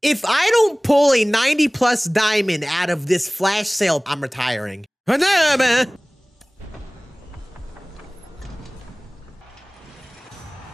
If I don't pull a 90 plus diamond out of this flash sale, I'm retiring.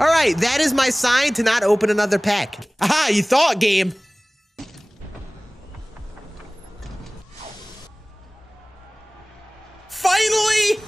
All right, that is my sign to not open another pack. Aha, you thought, game. Finally!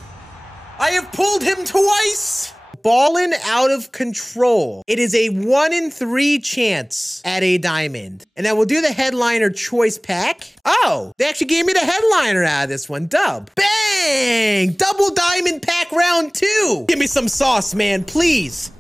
I have pulled him twice! Ballin' out of control. It is a one in three chance at a diamond. And then we'll do the headliner choice pack. Oh, they actually gave me the headliner out of this one. Dub. Bang! Double diamond pack round two. Give me some sauce, man, please.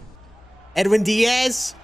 Edwin Diaz.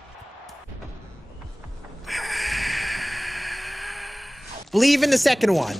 Believe in the second one.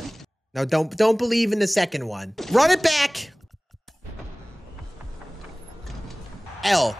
No, don't don't believe in the second one. Run it back. L.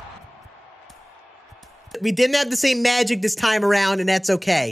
We didn't have the same magic this time around, and that's okay.